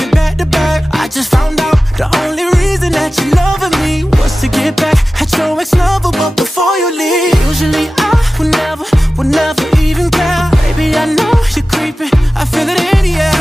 me back to back. I just found out the only reason that you're loving me was to get back at your ex lover. But before you leave, usually I would never, would never even care. Baby, I know you're creeping, I feel it in the air.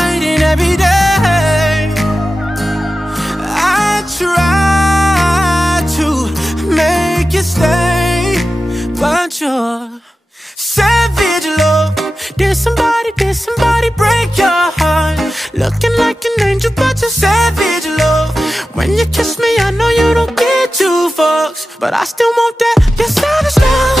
Did somebody, did somebody break your heart? Looking like an angel, but you're savage love. When you kiss me, I know you don't get two fucks, but I still want that. Your savage love.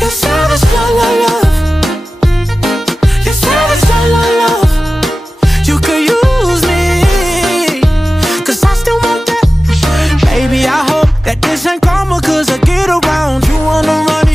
Your savage love, love, love. Your savage love, love, love. You could use me, cause I still want that. Baby, I hope that this ain't karma, cause I get around. You wanna run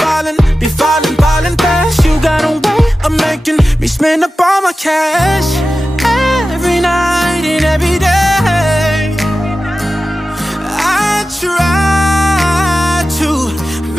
falling, be falling, falling fast. You got a way of making me spend up all my cash. Every night and every day. I try to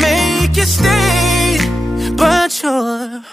make you stay, but you're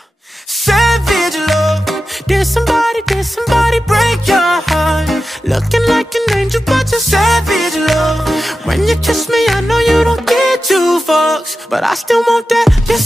savage love. Did somebody, did somebody break your heart? Looking like an angel, but you're savage love. When you kiss me, I know you don't but I still want that. Your